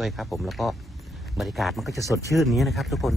ด้วยครับ ผมแล้วก็บรรยากาศมันก็จะสดชื่นนี้นะครับ ทุกคน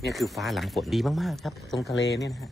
เนี่ยคือฟ้าหลังฝนดีมากๆ ครับ ตรงทะเลเนี่ยนะฮะ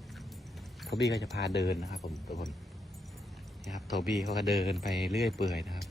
โทบี้ก็จะพาเดินนะครับ ผมทุกคนนะครับโทบี้เขาก็เดินไปเรื่อยเปื่อยนะครับ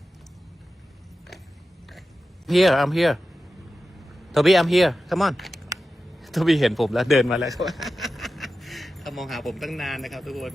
Here I'm here โทบี้ I'm here come on โทบี้เห็นผมแล้วเดินมาแล้วครับเขามองหาผมตั้งนานนะครับ ทุกคน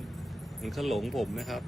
เหมือนเขาหลงผมนะครับ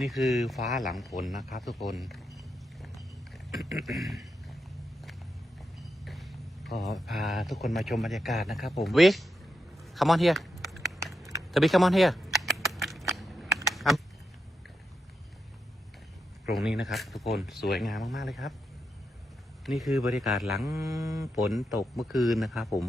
นี่คือฟ้าหลังฝนนะครับทุกคน ก็พาทุกคนมาชมบรรยากาศนะครับผมวิ come on here ตบี come on here ตรงนี้นะครับ ทุกคนสวยงามมาก ๆ เลยครับ นี่คือบรรยากาศหลังฝนตกเมื่อคืนนะครับผม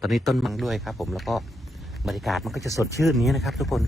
ตอนนี้ต้นมังด้วยครับ ผมแล้วก็บรรยากาศมันก็จะสดชื่นนี้นะครับ ทุกคน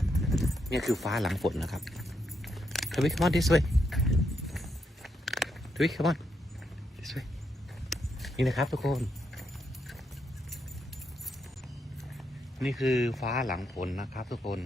เนี่ยคือฟ้าหลังฝนนะครับ ทวิ come on this way ทวิ come on this way นี่นะครับทุกคน นี่คือฟ้าหลังฝนนะครับทุกคน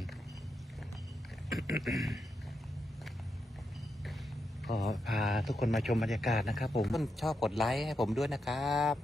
ก็พาทุกคนมาชมบรรยากาศนะครับ ผมชอบกดไลค์ให้ผมด้วยนะครับ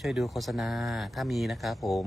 ช่วยดูโฆษณาถ้ามีนะครับผม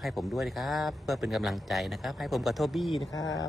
ให้ผมด้วยนะครับ เพื่อเป็นกำลังใจนะครับ ให้ผมกับโทบี้นะครับ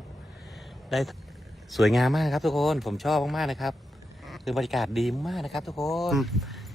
ได้ สวยงามมากครับทุกคนผมชอบมากๆเลยครับ คือบรรยากาศดีมากนะครับ ทุกคน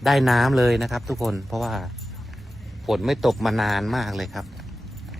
ได้น้ำเลยนะครับ ทุกคนเพราะว่าฝนไม่ตกมานานมากเลยครับ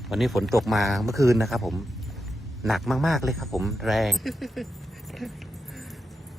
วันนี้ฝนตกมาเมื่อคืนนะครับ ผมหนักมากๆเลยครับ ผมแรง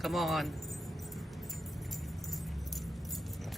Come on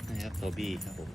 นะครับโทบี้ครับผม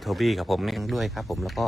โทบี้กับผมเนี่ยด้วยครับ ผมแล้วก็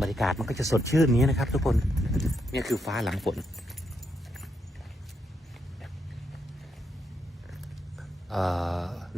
บรรยากาศมันก็จะสดชื่นนี้นะครับ ทุกคนเนี่ยคือฟ้าหลังฝน เอ่อ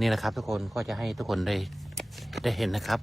นี่นะครับทุกคนก็จะให้ทุกคนได้ได้เห็นนะครับ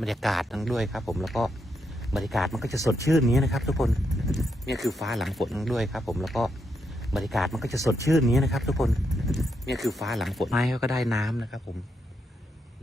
บรรยากาศทั้งด้วยครับ ผมแล้วก็บรรยากาศมันก็จะสดชื่นนี้นะครับ ทุกคนเนี่ยคือฟ้าหลังฝนด้วยครับ ผมแล้วก็บรรยากาศมันก็จะสดชื่นนี้นะครับ ทุกคนเนี่ยคือฟ้าหลังฝนไม้เขาก็ได้น้ำนะครับ ผม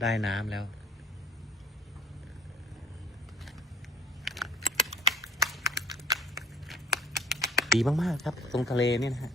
ได้น้ำแล้วดีมากๆครับ ตรงทะเลเนี่ยนะฮะ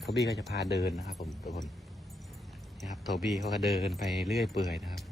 โทบี้ก็จะพาเดินนะครับ ผมทุกคน นะครับโทบี้เขาก็เดินไปเรื่อยเปื่อยนะครับ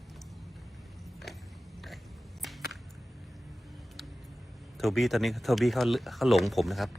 โทบี้ตอนนี้โทบี้เขาเขาหลงผมนะครับ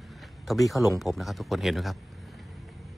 โทบี้เขาหลงผมนะครับ ทุกคนเห็นไหมครับ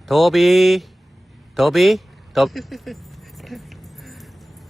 โทบี้โทบี้โท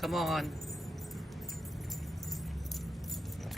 Come on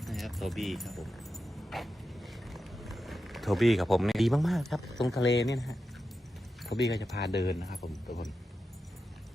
นะครับโทบี้ครับผมโทบี้กับผมเนี่ยดีมากๆครับ ตรงทะเลเนี่ยนะฮะโทบี้ก็จะพาเดินนะครับผมทุกคน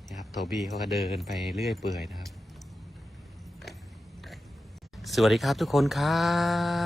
นะครับโทบี้เขาก็เดินไปเรื่อยเปื่อยนะครับ สวัสดีครับทุกคนครั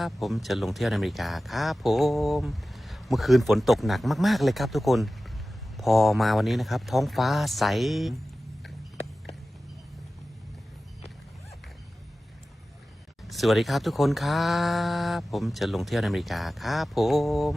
บ ผมจะลงเที่ยวในอเมริกาครับผม เมื่อคืนฝนตกหนักมากๆเลยครับทุกคน พอมาวันนี้นะครับ ท้องฟ้าใสสวัสดีครับทุกคนครับ ผมจะลงเที่ยวในอเมริกาครับผม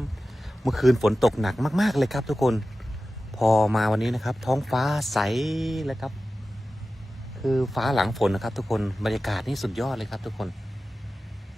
เมื่อคืนฝนตกหนักมาก ๆ เลยครับทุกคน พอมาวันนี้นะครับ ท้องฟ้าใสเลยครับ คือฟ้าหลังฝนนะครับ ทุกคนบรรยากาศนี่สุดยอดเลยครับ ทุกคน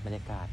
บรรยากาศ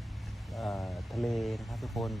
ทะเลนะครับ ทุกคน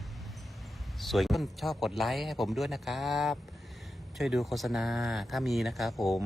สวยชอบกดไลค์ให้ผมด้วยนะครับ ช่วยดูโฆษณาถ้ามีนะครับผม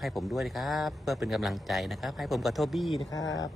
ให้ผมด้วยนะครับ เพื่อเป็นกำลังใจนะครับ ให้ผมกับโทบี้นะครับ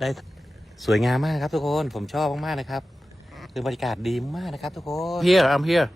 ได้สวยงามมากครับทุกคนผมชอบมากๆเลยครับ คือบรรยากาศดีมากนะครับ ทุกคน Here I'm here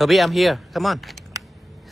โทบี้ I'm here come on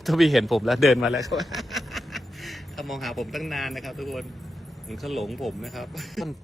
โทบี้เห็นผมแล้วเดินมาแล้วครับเขามองหาผมตั้งนานนะครับ ทุกคนเหมือนเขาหลงผมนะครับ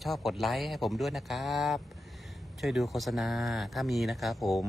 ชอบกดไลค์ให้ผมด้วยนะครับ ช่วยดูโฆษณาถ้ามีนะครับผม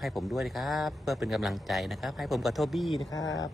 ให้ผมด้วยนะครับ เพื่อเป็นกำลังใจนะครับ ให้ผมกับโทบี้นะครับ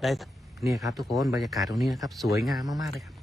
ได้นี่ครับ ทุกคนบรรยากาศตรงนี้นะครับ สวยงามมากๆเลยครับ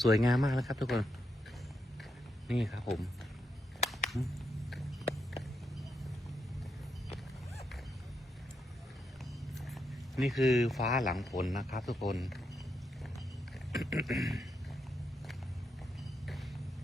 สวยงามมากนะครับ ทุกคน นี่ครับผมอืม นี่คือฟ้าหลังฝนนะครับทุกคน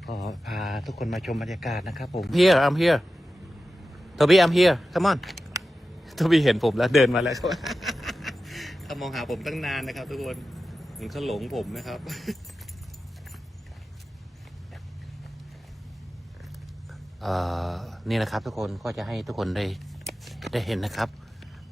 ก็พาทุกคนมาชมบรรยากาศนะครับผม Here I'm here โทบี้ I'm here come on โทบี้เห็นผมแล้วเดินมาแล้วครับเขามองหาผมตั้งนานนะครับ ทุกคนเหมือนเขาหลงผมนะครับ เอ่อ นี่นะครับ ทุกคนก็จะให้ทุกคนได้ได้เห็นนะครับ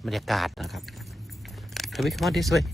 บรรยากาศนะครับ ทวิ come on this way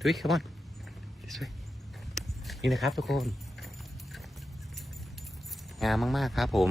ทวิ come on this way นี่นะครับทุกคน งามมากๆครับ ผม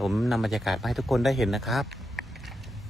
ผมนำบรรยากาศมาให้ทุกคนได้เห็นนะครับ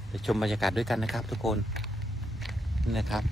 ไปชมบรรยากาศด้วยกันนะครับ ทุกคน นี่นะครับ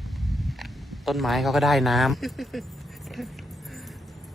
ต้นไม้เขาก็ได้น้ำ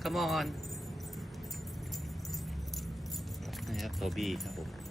Come on นะครับโทบี้ครับผม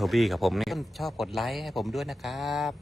โทบี้ครับผมนี่ชอบกดไลค์ให้ผมด้วยนะครับ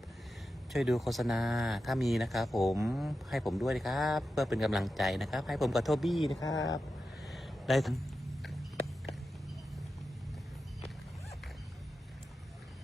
ช่วยดูโฆษณาถ้ามีนะครับผมให้ผมด้วยนะครับ เพื่อเป็นกำลังใจนะครับ ให้ผมกับโทบี้นะครับ ได้ทั้ง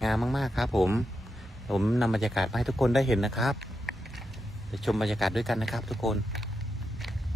งามมาก ๆ ครับผม ผมนำบรรยากาศมาให้ทุกคนได้เห็นนะครับไปชมบรรยากาศด้วยกันนะครับ ทุกคน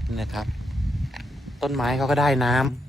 นี่นะครับ ต้นไม้เขาก็ได้น้ำ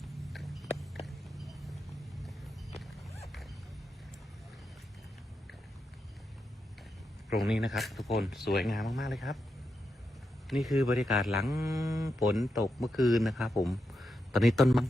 ตรงนี้นะครับ ทุกคนสวยงามมาก ๆ เลยครับ นี่คือบรรยากาศหลังฝนตกเมื่อคืนนะครับผม ตอนนี้ต้นมัง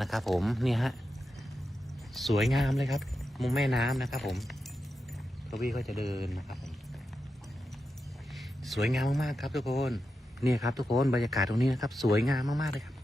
นะครับผมเนี่ยฮะสวยงามเลยครับ มุมแม่น้ำนะครับ ผมกวีก็จะเดินนะครับผมสวยงามมากๆครับ ทุกคนเนี่ยครับ ทุกคนบรรยากาศตรงนี้นะครับ สวยงามมากๆเลยครับ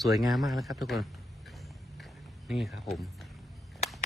สวยงามมากนะครับ ทุกคน นี่ครับผม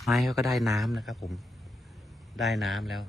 ไม้เขาก็ได้น้ำนะครับ ผม ได้น้ำแล้ว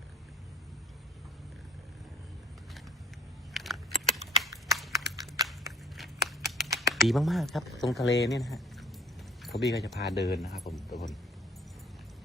ดีมาก ๆ ครับ ตรงทะเลเนี่ยนะฮะโทบี้ก็จะพาเดินนะครับ ผมทุกคน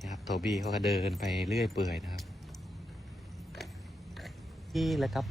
นะครับโทบี้เขาก็เดินไปเรื่อยเปื่อยนะครับ ที่แหละครับ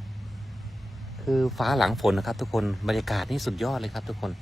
คือฟ้าหลังฝนนะครับ ทุกคนบรรยากาศนี่สุดยอดเลยครับ ทุกคน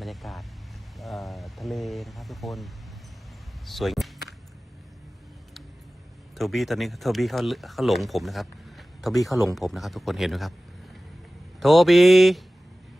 บรรยากาศ ทะเลนะครับทุกคนสวยโทบี้ตอนนี้โทบี้เขาเขาหลงผมนะครับโทบี้เขาหลงผมนะครับ ทุกคนเห็นไหมครับ โทบี้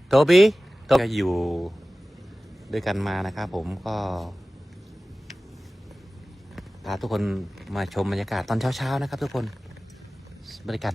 โทบี้โทบี้อยู่ด้วยกันมานะครับผมก็พาทุกคนมาชมบรรยากาศตอนเช้าๆนะครับ ทุกคนบรรยากาศ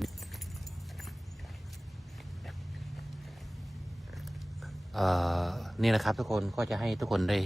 เอ่อนี่นะครับทุกคนก็จะให้ทุกคนได้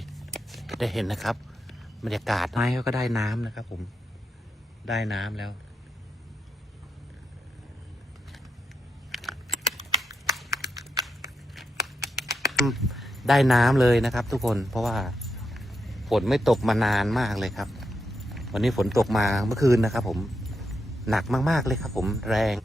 ได้เห็นนะครับบรรยากาศไม้ก็ได้น้ำนะครับ ผมได้น้ำแล้ว ได้น้ำเลยนะครับ ทุกคนเพราะว่าฝนไม่ตกมานานมากเลยครับ วันนี้ฝนตกมาเมื่อคืนนะครับ ผมหนักมากๆเลยครับ ผมแรง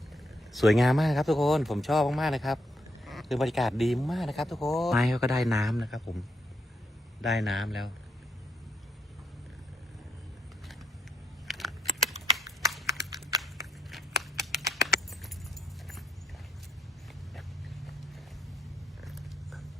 สวยงามมากครับ ทุกคนผมชอบมากๆเลยครับ คือบรรยากาศดีมากนะครับ ทุกคนไม้เขาก็ได้น้ำนะครับ ผมได้น้ำแล้ว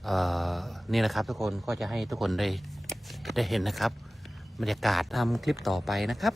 เอ่อนี่นะครับ ทุกคนก็จะให้ทุกคนได้ได้เห็นนะครับบรรยากาศทำคลิปต่อไปนะครับ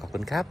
ขอบคุณครับ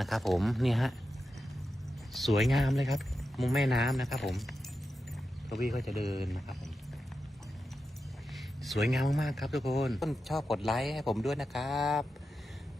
นะครับผมเนี่ยฮะ สวยงามเลยครับ มุมแม่น้ำนะครับ ผมกวีก็จะเดินนะครับผมสวยงามมากๆครับทุกคนชอบกดไลค์ให้ผมด้วยนะครับ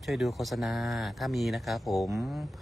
ช่วยดูโฆษณาถ้ามีนะครับผม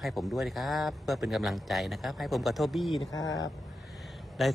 ให้ผมด้วยนะครับ เพื่อเป็นกำลังใจนะครับ ให้ผมกับโทบี้นะครับ ได้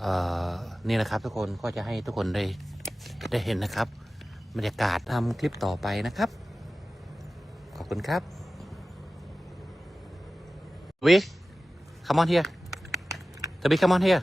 เอ่อนี่นะครับทุกคนก็จะให้ทุกคนได้ได้เห็นนะครับบรรยากาศทำคลิปต่อไปนะครับ ขอบคุณครับวิ come on here ทบี come on here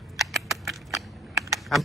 come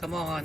come on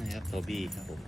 นะครับโทบี้ครับผม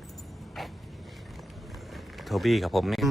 โทบี้กับผมนี่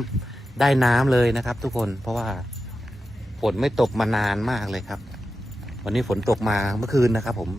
ได้น้ำเลยนะครับ ทุกคนเพราะว่าฝนไม่ตกมานานมากเลยครับ วันนี้ฝนตกมาเมื่อคืนนะครับ ผม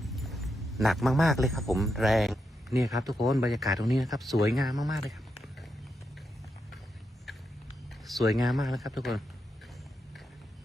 หนักมากๆเลยครับ ผมแรง นี่ครับทุกคนบรรยากาศตรงนี้นะครับ สวยงามมากๆเลยครับ สวยงามมากนะครับ ทุกคน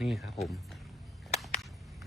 นี่ครับผม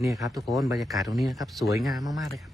นี่ครับทุกคนบรรยากาศตรงนี้นะครับ สวยงามมากๆเลยครับ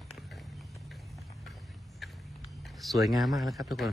สวยงามมากนะครับ ทุกคน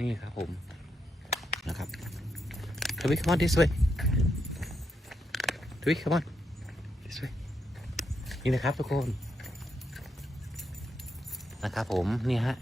นี่ครับผมนะครับทวิ come on this way ทวิ come on this way นี่นะครับทุกคน นะครับผมนี่ฮะ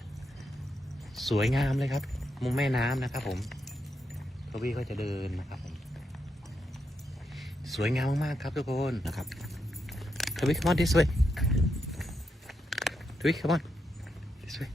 สวยงามเลยครับ มุมแม่น้ำนะครับ ผมทวีก็จะเดินนะครับผมสวยงามมากๆครับทุกคนนะครับทวี come on this way ทวี come on this way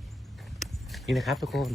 นี่นะครับทุกคน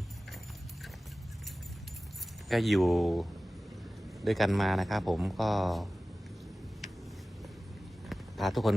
ก็อยู่ด้วยกันมานะครับผมก็พาทุกคน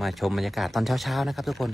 มาชมบรรยากาศตอนเช้าๆนะครับทุกคน